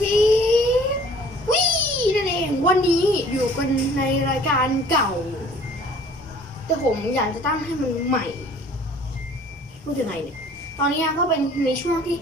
ทีวีนั่นเองวันนี้อยู่กันในรายการเก่า แต่ผมอยากจะตั้งให้มันใหม่พูดยังไงเนี่ยตอนนี้ก็เป็นในช่วงที่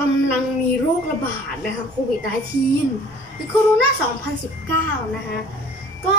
กำลังมีโรคระบาดนะคะโควิด -19 หรือโคโรนา 2019 นะคะก็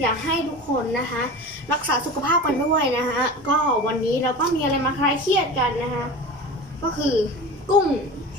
อยากให้ทุกคนนะคะ รักษาสุขภาพกันด้วยนะคะก็วันนี้เราก็มีอะไรมาคลายเครียดกันนะคะก็คือกุ้ง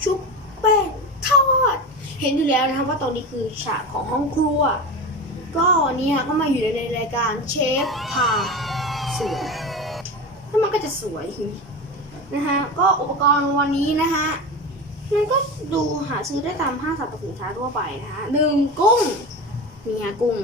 ชุบแป้ง เห็นอยู่แล้วนะครับว่าตรงนี้คือฉากของห้องครัว ก็วันนี้ก็มาอยู่ในรายการเชฟพาสวยถ้ามันก็จะสวยนะฮะก็อุปกรณ์วันนี้นะฮะมันก็ดูหาซื้อได้ตามห้างสรรพสินค้าทั่วไปนะฮะหนึ่งกุ้งมีฮะกุ้ง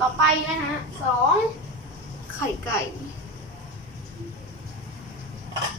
ต่อไปนะฮะสองไข่ไก่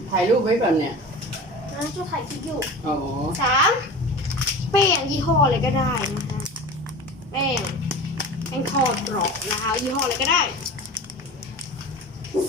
ถ่ายรูปไว้ก่อนเนี่ย นะจะถ่ายคลิปอยู่อ๋อสามแป้งยี่ห้ออะไรก็ได้นะคะแป้งแป้งทอดกรอบนะคะยี่ห้ออะไรก็ได้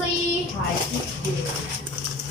สี่ถ่ายคลิปอยู่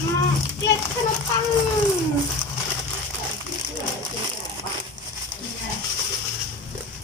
มาเกล็ดขนมปัง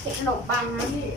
เกล็ดขนมปังนะพี่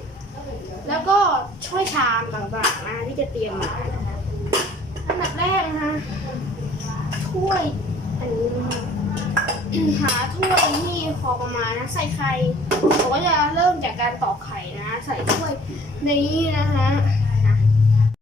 แล้วก็ช่วยชามต่างๆนะที่จะเตรียมมานะคะอันดับแรกนะคะถ้วย อันนี้นะคะหาถ้วยที่พอประมาณนะใส่ไข่ผมก็จะเริ่มจากการตอกไข่นะ ใส่ถ้วยนี้นะคะ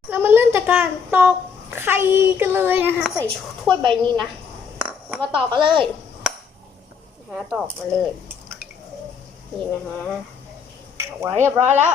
แล้วมาเริ่มจากการตอกไข่กันเลยนะคะ ใส่ถ้วยใบนี้นะเรามาตอกกันเลยนะตอกมาเลยนี่นะคะตอกไว้เรียบร้อยแล้ว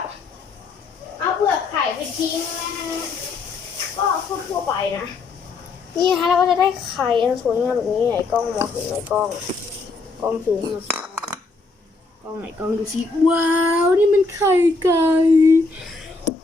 เอาเปลือกไข่ไปทิ้งนะคะก็ทั่วๆไปนะ นี่นะคะเราก็จะได้ไข่อันสวยงามแบบนี้ไหนกล้องมองเห็นไหมกล้อง กล้องซูมเข้ามาสิกล้องไหนกล้องดูสิว้าวนี่มันไข่ไก่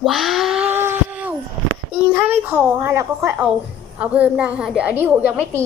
ว้าวจริงถ้าไม่พอค่ะเราก็ค่อยเอาเอาเพิ่มได้ค่ะเดี๋ยวอันนี้ผมยังไม่ตี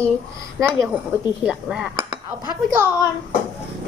นะเดี๋ยวผมไปตีทีหลังนะคะเอาพักไว้ก่อน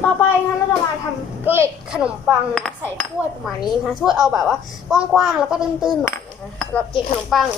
ต่อไปค่ะเราจะมาทำเกล็ดขนมปังนะใส่ถ้วยประมาณนี้นะคะถ้วยเอาแบบว่ากว้างๆแล้วก็ตื้นๆหน่อยนะคะสำหรับเกล็ดขนมปัง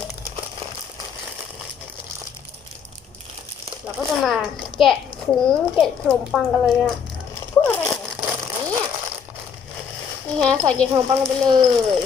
เราก็จะมาแกะถุงเกล็ดขนมปังกันเลยอะพูดอะไรของเนี่ยนี่ฮะใส่เกล็ดขนมปังลงไปเลย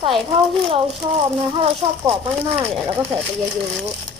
ใส่เท่าที่เราชอบนะถ้าเราชอบกรอบมากๆเนี่ยเราก็ใส่ไปเยอะๆ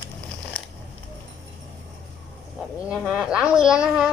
แบบนี้นะฮะล้างมือแล้วนะฮะ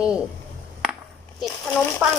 นี่เกล็ดขนมปัง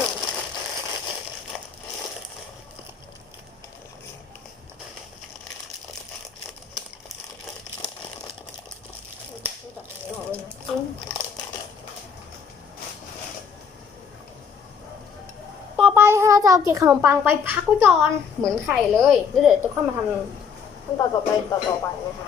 ต่อไปค่ะจะเอาเกล็ดขนมปังไปพักไว้ก่อน เหมือนไข่เลยแล้วเดี๋ยวจะค่อยมาทำขั้นตอนต่อไปต่อต่อไปนะคะ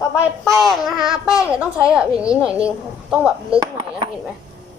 ต่อไปแป้งนะคะ แป้งเนี่ยต้องใช้แบบอย่างนี้หน่อยนึงต้องแบบลึกหน่อยนะเห็นไหม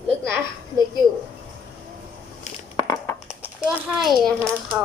ลึกนะลึกอยู่ เพื่อให้นะคะเขา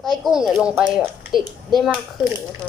ไส้กุ้งเนี่ยลงไปแบบติดได้มากขึ้นนะคะ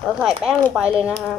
เราใส่แป้งลงไปเลยนะคะ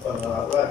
เปิดมาด้วย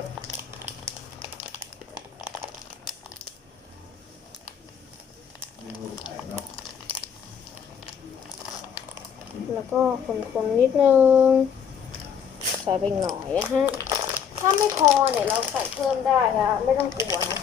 เมนูไข่เนาะ แล้วก็คนๆนิดนึง ใส่ไปหน่อยนะฮะ ถ้าไม่พอเนี่ยเราใส่เพิ่มได้ค่ะไม่ต้องกลัวนะ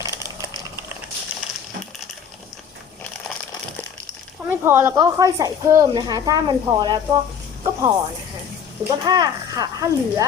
ถ้าไม่พอเราก็ค่อยใส่เพิ่มนะคะ ถ้ามันพอแล้วก็ก็พอนะคะหรือว่าถ้าขาถ้าเหลือ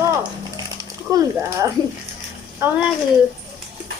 ก็ก็เหลือ เอาง่ายคือ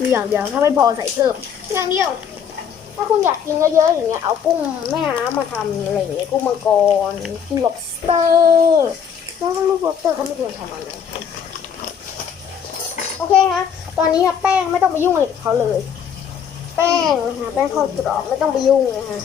มีอย่างเดียวถ้าไม่พอใส่เพิ่มอย่างเดียว ถ้าคุณอยากกินเยอะๆอย่างเงี้ยเอากุ้งแม่น้ำมาทำอะไรอย่างเงี้ยกุ้งมังกรกุ้ง lobster แล้วก็ลูก lobster เขาไม่ควรทำอะไรโอเคฮะตอนนี้ค่ะแป้งไม่ต้องไปยุ่งอะไรกับเขาเลย แป้งนะคะแป้งทอดกรอบไม่ต้องไปยุ่งนะคะ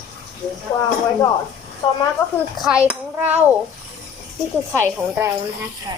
วางไว้ก่อนต่อมาก็คือไข่ของเรา นี่คือไข่ของเรานะคะไข่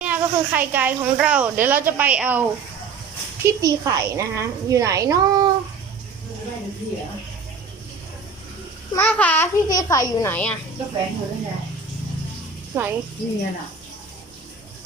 เนี่ยก็คือไข่ไก่ของเรา เดี๋ยวเราจะไปเอาที่ตีไข่นะคะอยู่ไหนเนาะ มาคะพี่ซีข่อยู่ไหนอะก็แฝงเธอได้ไงไหนนี่ไงน่ะ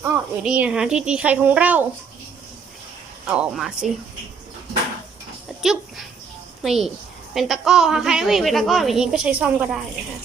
อ๋ออยู่ดีนะฮะที่ตีไข่ของเรา เอาออกมาสิจุ๊บนี่เป็นตะก้อค่ะใครไม่เป็นตะก้อแบบนี้ก็ใช้ซ่อมก็ได้นะคะ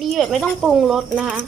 ดีแบบไม่ต้องปรุงรสนะคะ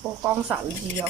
โอ้กองสามเดียว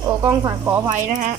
โอ้กล้องสั่นขออภัยนะฮะ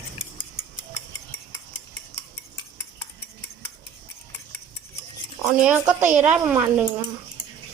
อันนี้ก็ตีได้ประมาณหนึ่งนะ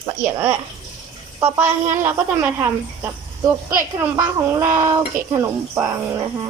ละเอียดแล้วแหละ ต่อไปงั้นเราก็จะมาทำกับตัวเกล็ดขนมปังของเราเกล็ดขนมปังนะคะ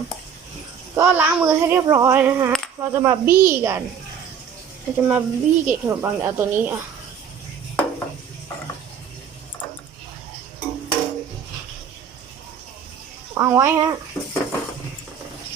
ก็ล้างมือให้เรียบร้อยนะคะ เราจะมาบี้กัน เราจะมาบี้เกล็ดขนมปังเอาตัวนี้อะ วางไว้ฮะ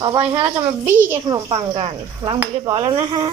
ต่อไปฮะเราจะมาบี้เกล็ดขนมปังกันล้างมือเรียบร้อยแล้วนะฮะ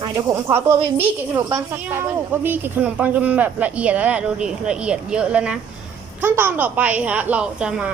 อะเดี๋ยวผมขอตัวไปบี้เกล็ดขนมปังสักแป๊บนึงก็บี้เกล็ดขนมปังจนมันแบบละเอียดแล้วแหละดูดิละเอียดเยอะแล้วนะ ขั้นตอนต่อไปฮะเราจะมา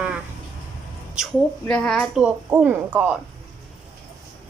ชุบนะคะ ตัวกุ้งก่อน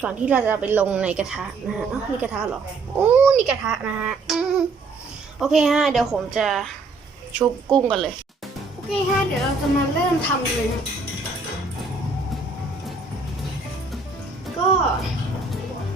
ก่อนที่เราจะไปลงในกระทะนะฮะอ้าวนี่กระทะเหรอโอ้นี่กระทะนะฮะอืมโอเคฮะเดี๋ยวผมจะชุบกุ้งกันเลย โอเคฮะเดี๋ยวเราจะมาเริ่มทำเลยนะ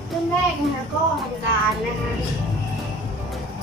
เริ่มแรกนะคะก็ทำการนะคะ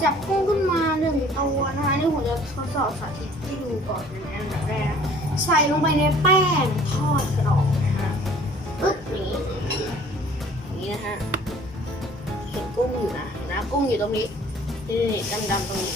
จับกุ้งขึ้นมาหนึ่งตัวนะคะนี่ผมจะทดสอบสาธิตให้ดูก่อนนะอันดับแรกใส่ลงไปในแป้งทอดกรอบนะคะปึ๊บอย่างนี้อย่างนี้นะฮะเห็นกุ้งอยู่นะเห็นนะกุ้งอยู่ตรงนี้นี่ดำๆตรงนี้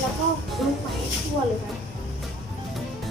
แล้วก็ลุกไปให้ทั่วเลยค่ะ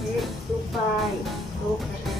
นี่ลุกไปลุกนะ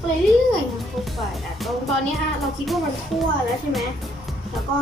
ฮะไปเรื่อยๆนะลุกไปอะตรงตอนนี้ฮะเราคิดว่ามันทั่วแล้วใช่ไหมแล้วก็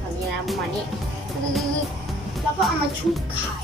แบบนี้นะประมาณนี้แล้วก็เอามาชุบไข่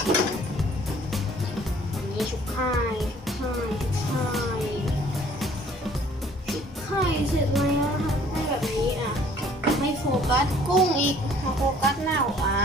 อันนี้ชุบไข่ชุบไข่ชุบไข่เสร็จแล้วนะคะให้แบบนี้อะไม่โฟกัสกุ้งอีกมาโฟกัสหน้าอ่า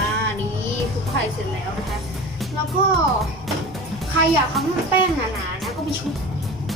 นี่คลุกไข่เสร็จแล้วนะคะ แล้วก็ใครอยากทำให้มันแป้งหนาๆนะก็ไปชุบ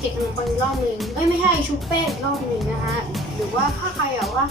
ก็บขนมปังอีกรอบหนึ่งเอ้ยไม่ใช่ชุบแป้งอีกรอบหนึ่งนะคะหรือว่าถ้าใครอยากว่า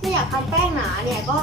ไม่อยากทำแป้งหนาเนี่ยก็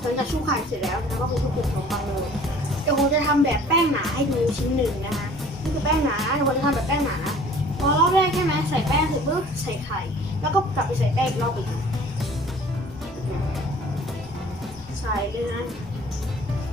หลังจากชุบไข่เสร็จแล้วนะก็ไปชุบเก็บขนมปังเลยเดี๋ยวผมจะทำแบบแป้งหนาให้ดูชิ้นหนึ่งนะคะนี่คือแป้งหนาเดี๋ยวผมจะทำแบบแป้งหนานะพอรอบแรกใช่ไหมใส่แป้งเสร็จปุ๊บใส่ไข่ แล้วก็กลับไปใส่แป้งอีกรอบอีกใส่เลยนะ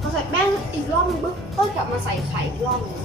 พอใส่แป้งอีกรอบนึงปุ๊บก็กลับมาใส่ไข่อีกรอบนึง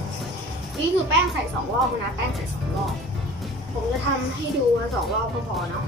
นี่คือแป้งใส่สองรอบนะแป้งใส่สองรอบ ผมจะทำให้ดูสองรอบก็พอเนาะ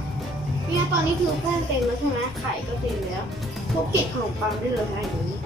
เนี่ยตอนนี้คือแป้งเต็มแล้วใช่ไหมไข่ก็เต็มแล้วพวกเกล็ดขนมปังได้เลยนะอย่างนี้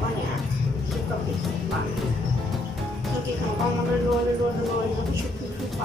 ก็เนี่ยชุบกับเกล็ดขนมปังเมื่อกี้ขนมปังมันโรยๆโรยโรยแล้วก็ชุบขึ้นไป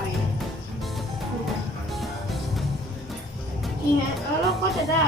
นี่ฮะแล้วเราก็จะได้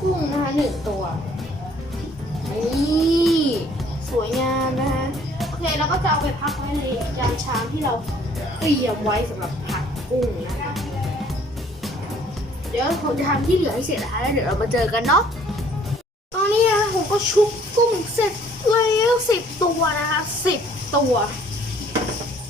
กุ้งนะคะหนึ่งตัวนี่สวยงามนะคะ เคเราก็จะเอาไปพักไว้ในจานชามที่เราเตรียมไว้สำหรับผัดกุ้งนะคะเดี๋ยวผมจะทำที่เหลือให้เสร็จนะคะแล้วเดี๋ยวเรามาเจอกันเนาะตอนนี้นะคะผมก็ชุบกุ้งเสร็จแล้วสิบตัวนะคะสิบตัว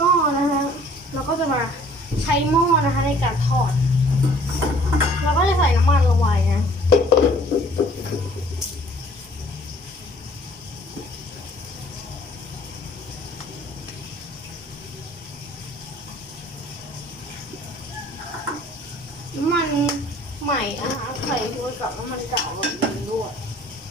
ก็นะคะเราก็จะมาใช้หม้อนะคะในการทอด เราก็จะใส่น้ำมันลงไปนะน้ำมันใหม่ นะคะใส่ด้วยกับน้ำมันเก่าแบบนี้ด้วย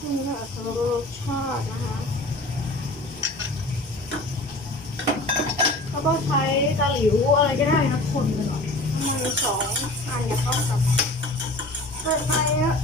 นี่ค่ะสำหรับรสชาตินะคะ แล้วก็ใช้ตะหลิวอะไรก็ได้นะคนไปก่อนประมาณสองอันเนี่ยเข้ากับใส่ไปอะ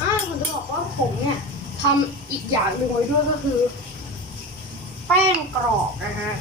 อ่าผมจะบอกว่าผมเนี่ยทำอีกอย่างหนึ่งไว้ด้วยก็คือ แป้งกรอบนะฮะ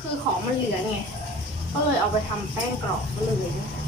คือของมันเหลือไง ก็เลยเอาไปทำแป้งกรอบก็เลยนะคะ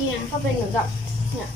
นี่ยก็เป็นเหมือนกับเนี่ย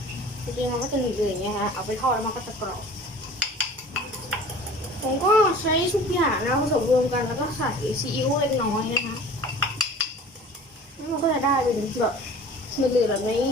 จริงๆมันก็จะเหลืออย่างเงี้ยฮะเอาไปทอดแล้วมันก็จะกรอบ ผมก็ใช้ทุกอย่างนะผสมรวมกันแล้วก็ใส่ซีอิ๊วเล็กน้อยนะคะแล้วมันก็จะได้เป็นแบบเหลือแบบนี้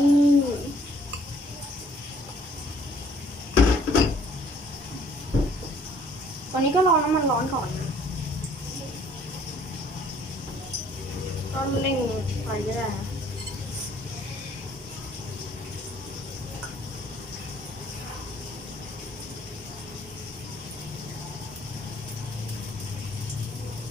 ตอนนี้ก็รอน้ำมันร้อนก่อนนะ ก็เร่งไฟก็ได้น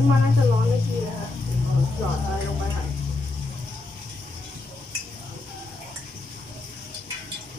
ะ มาน่าจะร้อนไม่ทีนะคะหยอดอะไรลงไปค่ะ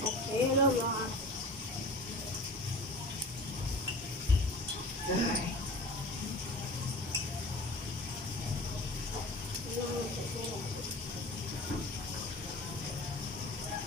โอเคเริ่มแล้วค่ะ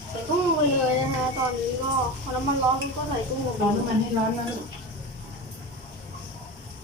ใส่กุ้งลงไปเลยนะคะ ตอนนี้ก็พอน้ำมันร้อนก็ใส่กุ้งลงไปร้อนน้ำมันให้ร้อนนะลูก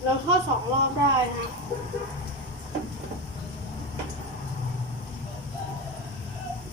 เราทอดสองรอบได้นะ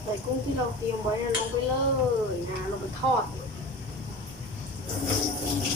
ใส่กุ้งที่เราเตรียมไว้ลงไปเลยนะลงไปทอด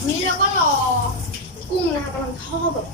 นี้เราก็รอกุ้งนะคะกำลังทอดแบบ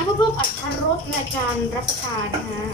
นะเพื่อเพิ่มอรรถรสในการรับประทานนะฮะ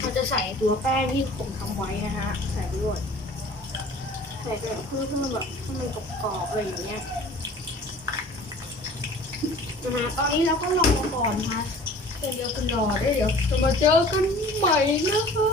เราจะใส่ตัวแป้งที่ผมทำไว้นะฮะใส่ไปด้วยใส่ไปเพื่อให้มันแบบให้มันกรอบๆอะไรอย่างเงี้ยนะคะตอนนี้เราก็รอก่อนนะคะเดี๋ยวกันรอได้เดี๋ยวจะมาเจอกันใหม่นะคะ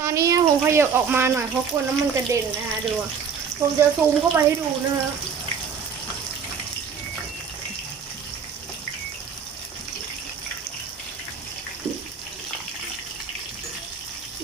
ตอนนี้ผมขยับออกมาหน่อยเพราะกลัวน้ำมันกระเด็นนะคะดูผมจะซูมเข้าไปให้ดูนะคะ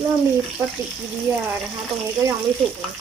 เริ่มมีปฏิกิริยานะคะ ตรงนี้ก็ยังไม่สุกนะ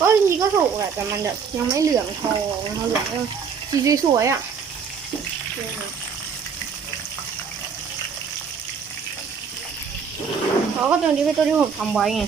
ก็จริงๆก็สุกแหละแต่มันแบบยังไม่เหลืองทองนะคะเหลืองสีสวยๆอะเขาก็ตัวนี้เป็นตัวที่ผมทำไว้ไง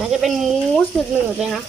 มันจะเป็นมูสหนืดๆเลยนะ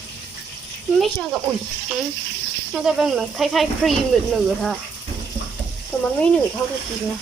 ไม่เชิงกับอุ่นอืมมันจะเป็นเหมือนคล้ายๆครีมหนืดๆค่ะแต่มันไม่หนืดเท่าที่คิดนะ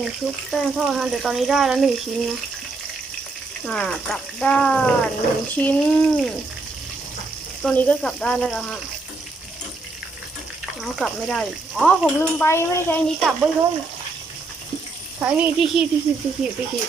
งชุบแป้งทอดฮะเดี๋ยวตอนนี้ได้แล้วหนึ่งชิ้นนะอ่ากลับด้านหนึ่งชิ้นตัวนี้ก็กลับด้านได้แล้วฮะเอากลับไม่ได้อ๋อผมลืมไปไม่ได้ใช้อันนี้กลับไว้เฮ้ยใช้นี่ที่คีบที่คีบที่คีบที่คีบ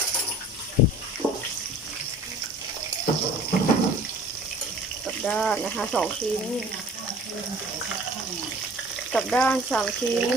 กลับด้านนะคะสองชิ้นกลับด้านสามชิ้น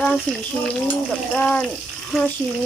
ด้านสี่ชิ้นกับด้านห้าชิ้น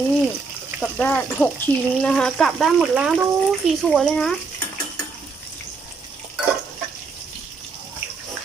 กับด้านหกชิ้นนะคะ กลับด้านหมดแล้วดูสีสวยเลยนะ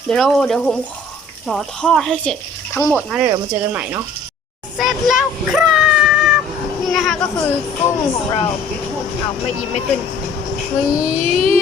เดี๋ยวเราเดี๋ยวผมขอทอดให้เสร็จทั้งหมดนะเดี๋ยวมาเจอกันใหม่เนาะเสร็จแล้วครับ นี่นะคะก็คือกุ้งของเราเอาไม่ยิ้มไม่ขึ้นนี่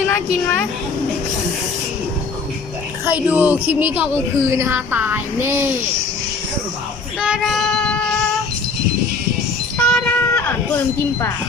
น่ากินไหมใครดูคลิปนี้ตอนกลางคืนนะคะ ตายแน่ ตาดาตาดาอ่านเพิ่มจิ้มปาก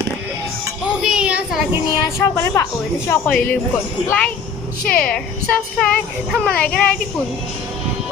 โอเคนะสำหรับคลิปนี้ชอบกันหรือเปล่าเออถ้าชอบก็อย่าลืมกดไลค์แชร์ subscribe ทำอะไรก็ได้ที่คุณ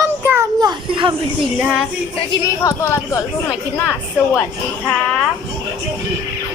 ต้องการอยากจะทำเป็นจริงนะคะสำหรับคลิปนี้ขอตัวลาไปก่อนแล้วพบกันใหม่คลิปหน้า สวัสดีครับ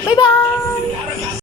บ๊ายบาย